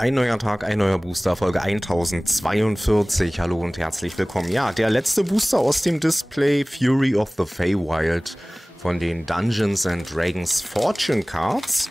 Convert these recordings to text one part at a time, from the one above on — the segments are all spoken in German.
Ein neuer Tag, ein neuer Booster, Folge 1042. Hallo und herzlich willkommen. Ja, der letzte Booster aus dem Display, Fury of the Feywild von den Dungeons and Dragons Fortune Cards.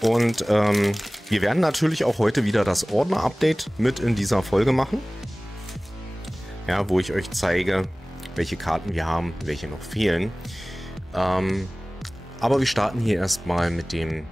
Und ähm, wir werden natürlich auch heute wieder das Ordner-Update mit in dieser Folge machen. Ja, wo ich euch zeige, welche Karten wir haben, welche noch fehlen. Ähm, aber wir starten hier erstmal mit dem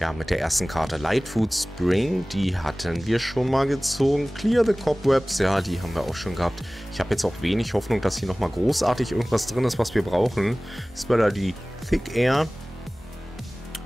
ja, mit der ersten Karte Lightfoot Spring, die hatten wir schon mal gezogen. Clear the Cobwebs, ja, die haben wir auch schon gehabt. Ich habe jetzt auch wenig Hoffnung, dass hier nochmal großartig irgendwas drin ist, was wir brauchen. Ist die Thick Air.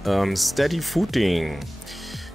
Ähm, Steady Footing.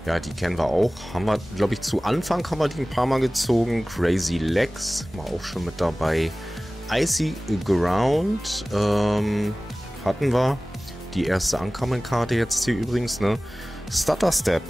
Ja, die kennen wir auch. Haben wir, glaube ich, zu Anfang haben wir die ein paar Mal gezogen. Crazy Legs war auch schon mit dabei. Icy Ground ähm, hatten wir die erste Uncommon-Karte jetzt hier übrigens, ne? Stutter Step.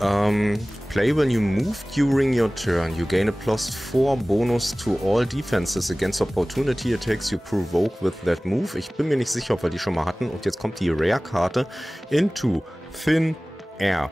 Um, play when you move during your turn. You gain a plus 4 bonus to all defenses against opportunity attacks you provoke with that move. Ich bin mir nicht sicher, ob wir die schon mal hatten. Und jetzt kommt die Rare-Karte into Thin Air.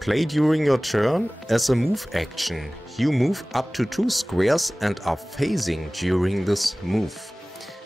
Play during your turn as a move action. You move up to two squares and are phasing during this move.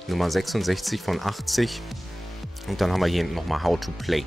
Nummer 66 von 80 und dann haben wir hier nochmal How to Play.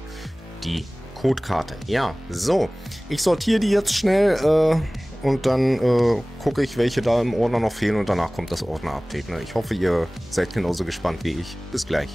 Die Codekarte. Ja, so. Ich sortiere die jetzt schnell äh, und dann äh, gucke ich, welche da im Ordner noch fehlen und danach kommt das Ordner-Update. Ne? Ich hoffe, ihr seid genauso gespannt wie ich. Bis gleich.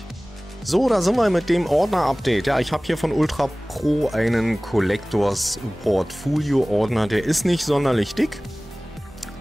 So, da sind wir mit dem Ordner-Update. Ja, ich habe hier von Ultra Pro einen Collectors Portfolio Ordner. Der ist nicht sonderlich dick,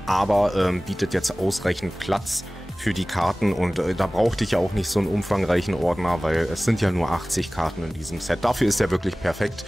aber ähm, bietet jetzt ausreichend Platz für die Karten und äh, da brauchte ich ja auch nicht so einen umfangreichen Ordner, weil es sind ja nur 80 Karten in diesem Set. Dafür ist er wirklich perfekt.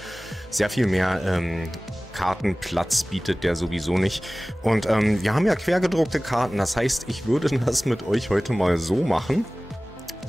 Sehr viel mehr ähm, Kartenplatz bietet der sowieso nicht. Und ähm, wir haben ja quergedruckte Karten, das heißt, ich würde das mit euch heute mal so machen,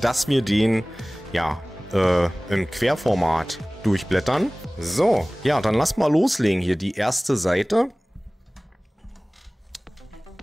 dass wir den, ja, äh, im Querformat durchblättern. So, ja, dann lass mal loslegen hier. Die erste Seite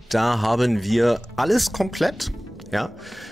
da haben wir alles komplett. Ja,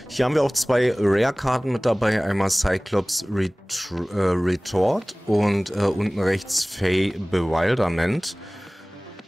hier haben wir auch zwei Rare-Karten mit dabei. Einmal Cyclops Ret äh, Retort und äh, unten rechts Fey Bewilderment.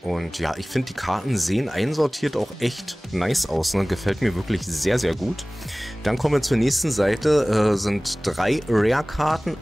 Und ja, ich finde die Karten sehen einsortiert auch echt nice aus. Ne? Gefällt mir wirklich sehr, sehr gut. Dann kommen wir zur nächsten Seite. Äh, sind drei Rare-Karten,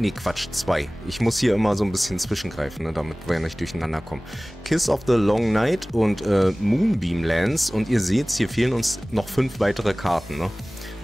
Nee, Quatsch, zwei. Ich muss hier immer so ein bisschen zwischengreifen, ne, damit wir nicht durcheinander kommen. Kiss of the Long Night und äh, Moonbeam Lands. Und ihr seht, hier fehlen uns noch fünf weitere Karten. Ne?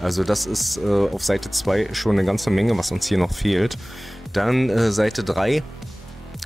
Also das ist äh, auf Seite 2 schon eine ganze Menge, was uns hier noch fehlt. Dann äh, Seite 3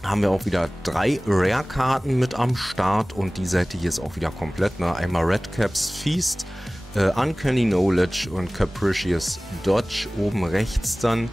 haben wir auch wieder drei Rare-Karten mit am Start. Und die Seite hier ist auch wieder komplett. Ne? Einmal Redcaps Feast, äh, Uncanny Knowledge und Capricious Dodge oben rechts dann.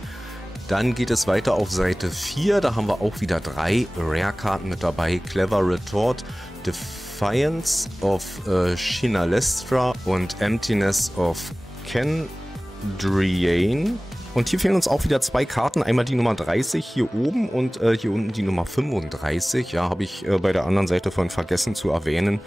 Dann geht es weiter auf Seite 4. Da haben wir auch wieder drei Rare-Karten mit dabei. Clever Retort, Defiance of äh, Shinalestra und Emptiness of Kendriane. Und hier fehlen uns auch wieder zwei Karten. Einmal die Nummer 30 hier oben und äh, hier unten die Nummer 35. Ja, habe ich äh, bei der anderen Seite von vergessen zu erwähnen.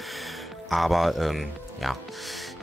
Aber ähm, ja,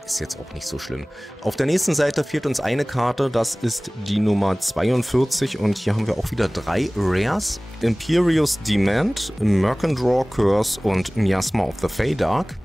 ist jetzt auch nicht so schlimm. Auf der nächsten Seite fehlt uns eine Karte, das ist die Nummer 42 und hier haben wir auch wieder drei Rares. Imperious Demand, Mercandraw Curse und Miasma of the Feydark.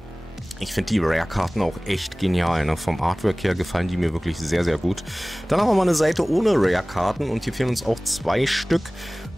Ich finde die Rare-Karten auch echt genial. Ne? Vom Artwork her gefallen die mir wirklich sehr, sehr gut. Dann haben wir mal eine Seite ohne Rare-Karten und hier fehlen uns auch zwei Stück.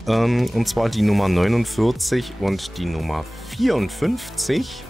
Ähm, und zwar die Nummer 49 und die Nummer 54.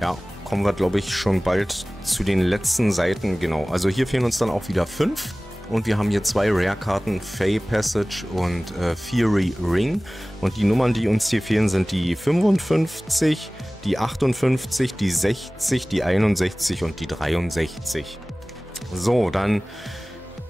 Ja, kommen wir, glaube ich, schon bald zu den letzten Seiten. Genau, also hier fehlen uns dann auch wieder fünf. Und wir haben hier zwei Rare-Karten, Fey Passage und äh, Fury Ring. Und die Nummern, die uns hier fehlen, sind die 55, die 58, die 60, die 61 und die 63. So, dann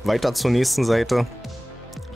weiter zur nächsten Seite.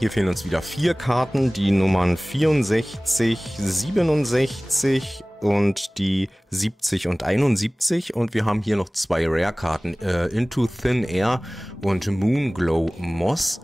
Hier fehlen uns wieder vier Karten, die Nummern 64, 67 und die 70 und 71 und wir haben hier noch zwei Rare-Karten, äh, Into Thin Air und Moonglow Moss.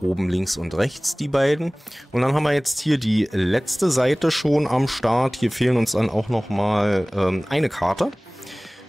Oben links und rechts die beiden. Und dann haben wir jetzt hier die letzte Seite schon am Start. Hier fehlen uns dann auch nochmal ähm, eine Karte.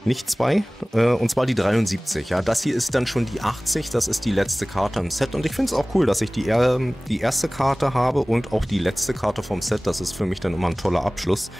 Nicht zwei, äh, und zwar die 73. Ja, das hier ist dann schon die 80, das ist die letzte Karte im Set und ich finde es auch cool, dass ich die, äh, die erste Karte habe und auch die letzte Karte vom Set, das ist für mich dann immer ein toller Abschluss.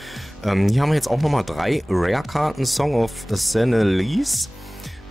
Ähm, hier haben wir jetzt auch nochmal drei Rare-Karten, Song of Senelise,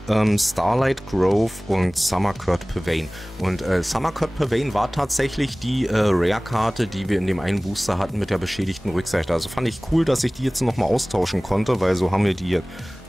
ähm, Starlight Grove und Summercourt Pavane. Und äh, Summercourt Pavane war tatsächlich die äh, Rare-Karte, die wir in dem einen Booster hatten mit der beschädigten Rückseite. Also fand ich cool, dass ich die jetzt nochmal austauschen konnte, weil so haben wir die,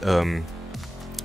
ähm,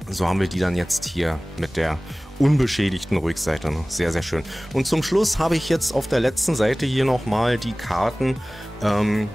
so haben wir die dann jetzt hier mit der unbeschädigten Rückseite. Sehr, sehr schön. Und zum Schluss habe ich jetzt auf der letzten Seite hier nochmal die Karten ähm,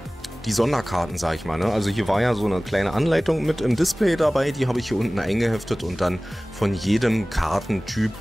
die Sonderkarten, sag ich mal. Ne? Also hier war ja so eine kleine Anleitung mit im Display dabei, die habe ich hier unten eingeheftet und dann von jedem Kartentyp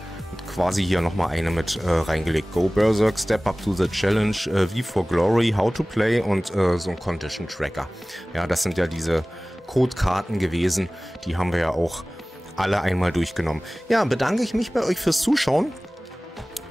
quasi hier nochmal eine mit äh, reingelegt. Go Berserk, Step Up to the Challenge, äh, V for Glory, How to Play und äh, so ein Condition Tracker. Ja, das sind ja diese Codekarten gewesen, die haben wir ja auch alle einmal durchgenommen. Ja, bedanke ich mich bei euch fürs Zuschauen.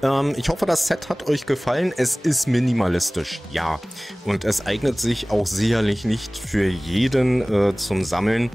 Ähm, ich hoffe, das Set hat euch gefallen. Es ist minimalistisch, ja. Und es eignet sich auch sicherlich nicht für jeden äh, zum Sammeln.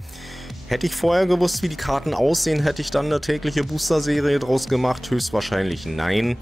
Hätte ich vorher gewusst, wie die Karten aussehen, hätte ich dann eine tägliche Booster-Serie draus gemacht? Höchstwahrscheinlich nein.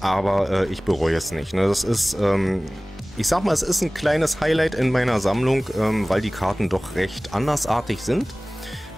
Aber äh, ich bereue es nicht. Ne? Das ist, ähm, ich sag mal, es ist ein kleines Highlight in meiner Sammlung, ähm, weil die Karten doch recht andersartig sind.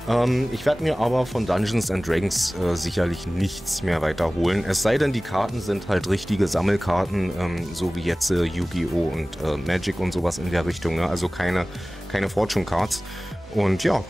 Ähm, ich werde mir aber von Dungeons and Dragons äh, sicherlich nichts mehr weiterholen. Es sei denn, die Karten sind halt richtige Sammelkarten, ähm, so wie jetzt äh, Yu-Gi-Oh! und äh, Magic und sowas in der Richtung. Ne? Also keine, keine Fortune Cards. Und ja,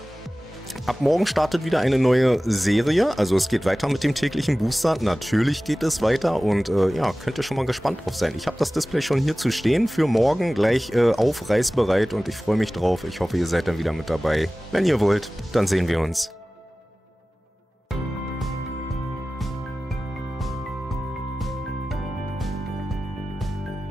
Ab morgen startet wieder eine neue Serie, also es geht weiter mit dem täglichen Booster. Natürlich geht es weiter und äh, ja, könnt ihr schon mal gespannt drauf sein. Ich habe das Display schon hier zu stehen für morgen, gleich äh, aufreißbereit und ich freue mich drauf. Ich hoffe, ihr seid dann wieder mit dabei. Wenn ihr wollt, dann sehen wir uns.